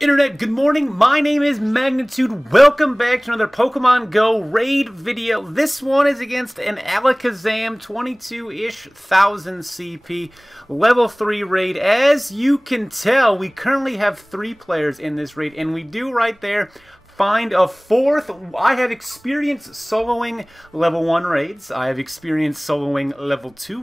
Internet, good morning. My name is Magnitude. Welcome back to another Pokemon Go raid video. This one is against an Alakazam 22-ish thousand CP level 3 raid. As you can tell, we currently have three players in this raid, and we do right there find a fourth. I have experienced soloing level 1 raids. I have experienced soloing level 2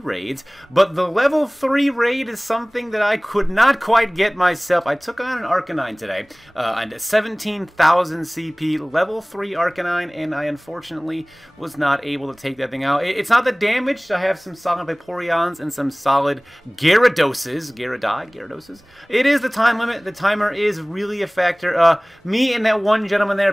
raids. But the level 3 raid is something that I could not quite get myself. I took on an Arcanine today. Uh, and 17,000 CP, level 3 Arcanine, and I unfortunately was not able to take that thing out. It's not the damage. I have some solid Vaporeons and some solid Gyaradoses. Gyarados? Gyaradoses? It is the time limit. The timer is really a factor. Uh, me and that one gentleman gentleman there,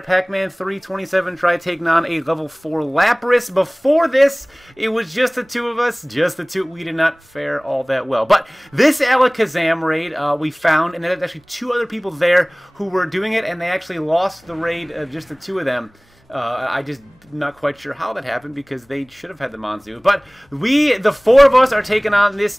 Pac-Man 327, try taking on a level 4 Lapras. Before this, it was just the two of us, just the two. We did not fare all that well. But this Alakazam raid uh, we found, and there's actually two other people there who were doing it, and they actually lost the raid, of just the two of them. Uh, I just not quite sure how that happened because they should have had the Monzu. But we, the four of us, are taking on this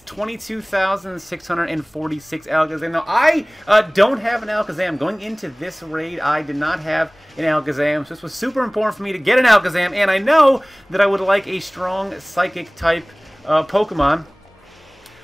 22,646 Alakazam. Now, I uh, don't have an Alakazam. Going into this raid, I did not have an Alakazam. So this was super important for me to get an Alakazam. And I know that I would like a strong Psychic type uh, Pokemon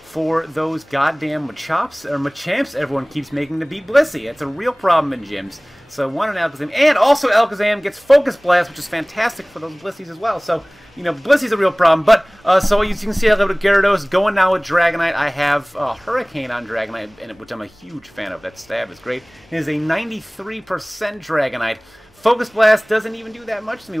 for those goddamn Machops or Machamps everyone keeps making to beat Blissey. It's a real problem in gyms. So I one an Alakazam. And also Alakazam gets Focus Blast, which is fantastic for those Blisseys as well. So, you know, Blissey's a real problem. But, uh, so you can see, I have a Gyarados. Going now with Dragonite, I have uh, Hurricane on Dragonite, which I'm a huge fan of. That stab is great. It is a 93% Dragonite. Focus Blast doesn't even do that much to me.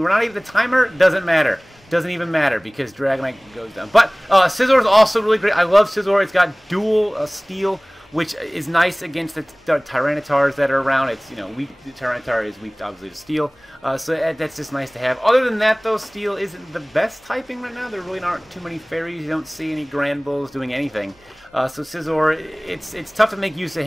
We're not even the timer. Doesn't matter. Doesn't even matter because Dragonite goes down. But uh, Scizor is also really great. I love Scizor. It's got dual uh, steel, which is nice against the, the Tyranitars that are around. It's, you know, weak. The Tyranitar is weak, obviously, to steel. Uh, so that's just nice to have. Other than that, though, steel isn't the best typing right now. There really aren't too many fairies. You don't see any Granbulls doing anything. Uh, so Scizor, it's it's tough to make use of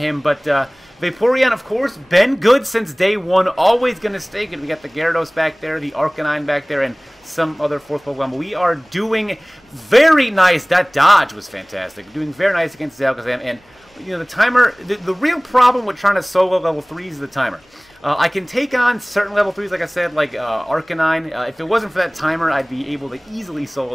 him, but uh, Vaporeon, of course, been good since day one. Always going to stay good. We got the Gyarados back there, the Arcanine back there, and some other fourth Pokemon. We are doing very nice. That dodge was fantastic. Doing very nice against Alakazam. And, you know, the timer, the, the real problem with trying to solo level 3 is the timer. Uh, I can take on certain level 3s, like I said, like uh, Arcanine. Uh, if it wasn't for that timer, I'd be able to easily solo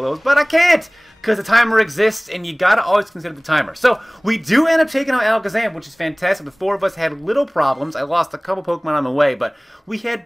those, but I can't! Because the timer exists, and you gotta always consider the timer. So, we do end up taking out Alakazam, which is fantastic. The four of us had little problems. I lost a couple Pokemon on the way, but we had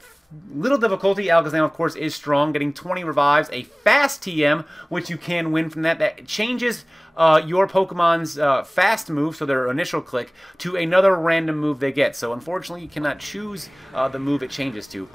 little difficulty. Alakazam, of course, is strong, getting 20 revives, a fast TM, which you can win from that. That changes uh, your Pokemon's uh, fast move, so their initial click, to another random move they get. So unfortunately, you cannot choose uh, the move it changes to.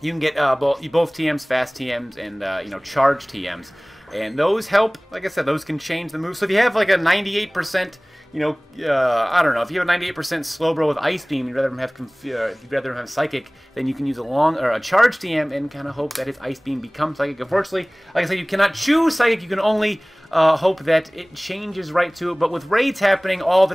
You can get uh, both, both TMs, fast TMs, and uh, you know charge TMs. And those help, like I said, those can change the move. So if you have like a 98% you know, uh, I don't know. If you have a 98% Slowbro with Ice Beam, you'd rather have uh, you'd rather have Psychic, then you can use a long or a Charge TM and kind of hope that his Ice Beam becomes Psychic. Unfortunately, like I said, you cannot choose Psychic. You can only uh, hope that it changes right to it. But with raids happening all the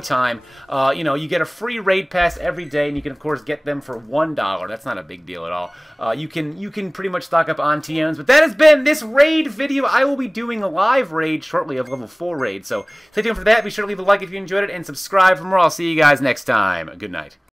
time, uh, you know, you get a free raid pass every day, and you can of course get them for one dollar. That's not a big deal at all. Uh, you can you can pretty much stock up on TMs. But that has been this raid video. I will be doing a live raid shortly of level four raid. So stay tuned for that. Be sure to leave a like if you enjoyed it, and subscribe for more. I'll see you guys next time. Good night.